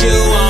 修。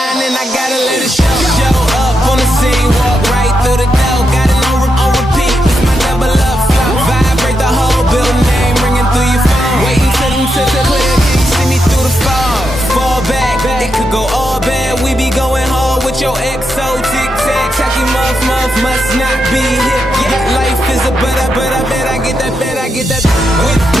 bet I get that.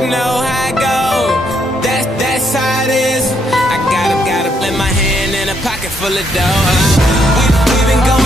you know how it goes. That, that's how it is. I gotta, gotta put my hand in a pocket full of dough. Uh, we, we've been going.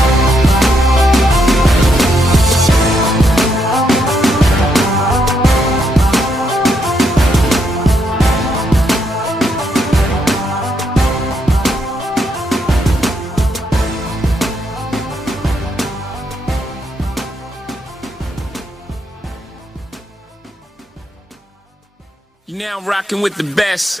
rocking with the best.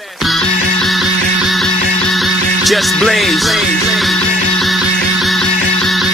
Just Blaze.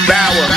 Bauer.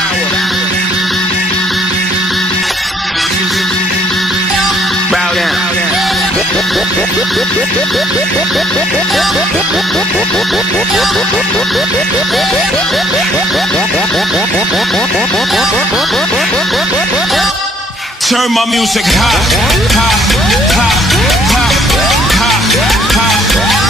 Bow down. Turn my music high, high.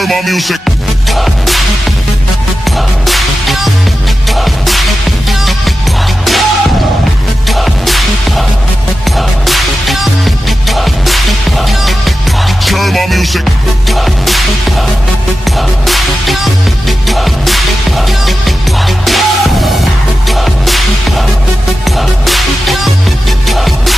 heard my music.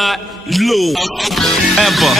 Not lose ever.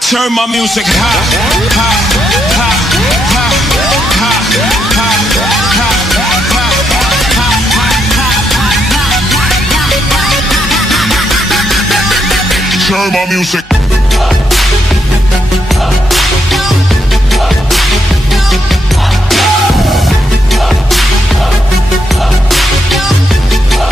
Turn my music high, high, high, high, high, high, my music.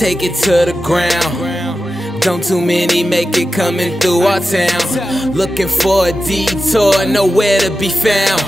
Take it to the ground. Don't too many make it coming through our town. Looking for a detour, nowhere to be found.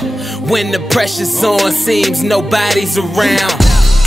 When the pressure's on, seems nobody's around.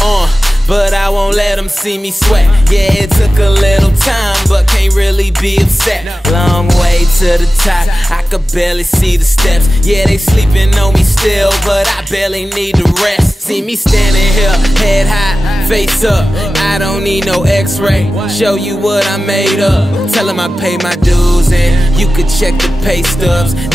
Uh, but I won't let them see me sweat. Yeah, it took a little time, but can't really be upset. Long way to the top, I could barely see the steps. Yeah, they sleeping on me still, but I barely need the rest. See me standing here, head high, face up. I don't need no x ray. Show you what I made up. Tell them I pay my dues and you could check the pay stubs.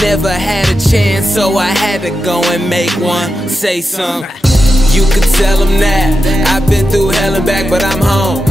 Never had a chance, so I had to go and make one. Say something. You could tell them that I've been through hell and back, but I'm home.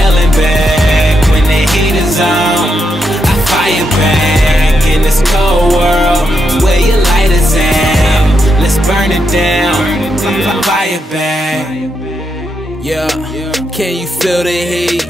Yeah, can you feel the heat?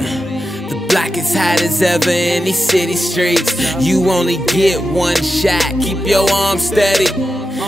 The block is hot as ever in these city streets. You only get one shot, keep your arms steady.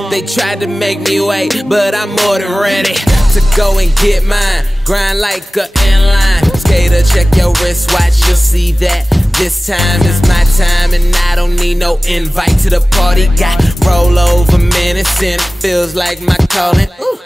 They tried to make me wait, but I'm more than ready to go and get mine. Grind like a inline. Skater, check your wristwatch, you'll see that this time is my time, and I don't need no invite to the party. Got roll over minutes, and it feels like my calling. Ooh.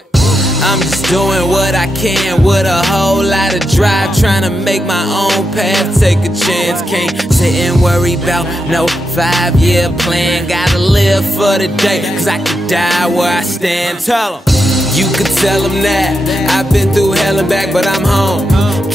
I'm just doing what I can with a whole lot of drive, trying to make my own path, take a chance. Can't sit and worry about no five year plan. Gotta live for the day, cause I could die where I stand. Tell 'em. You could tell them that I've been through hell and back, but I'm home.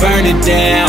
Burn it down.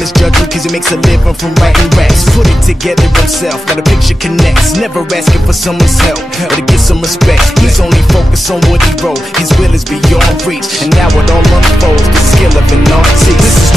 misjudge him because he makes a living from writing raps. Put it together himself, got a picture connects, never asking for someone's help or to get some respect. He's only focused on what he wrote, his will is beyond reach, and now it all unfolds the skill of an artist.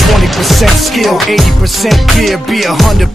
This is 20% skill, 80% gear, be 100%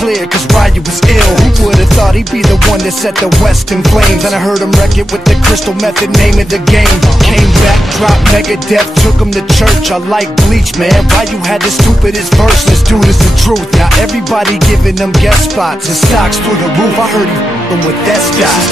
clear, cause Ryu was ill. Who would've thought he'd be the one that set the West in flames? And I heard him wreck it with the crystal method, name of the game. Came back, dropped Megadeth, took him to church. I like Bleach, man. Ryu had the stupidest verse, this dude is the truth. Now everybody giving them guest spots and stocks through the roof. I heard him with that This is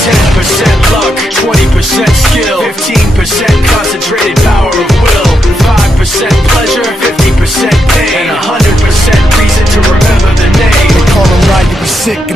10% luck, 20%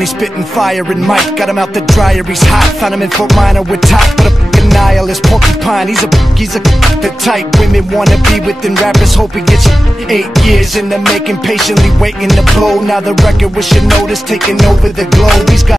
he's spitting fire and Mike got him out the dryer, he's hot. Found him in Fort Minor with top, but a fucking nihilist porcupine. He's a he's a the type women wanna be within rappers. Hope he gets eight years in the making, patiently waiting to blow. Now the record with your notice taking over the globe. He's got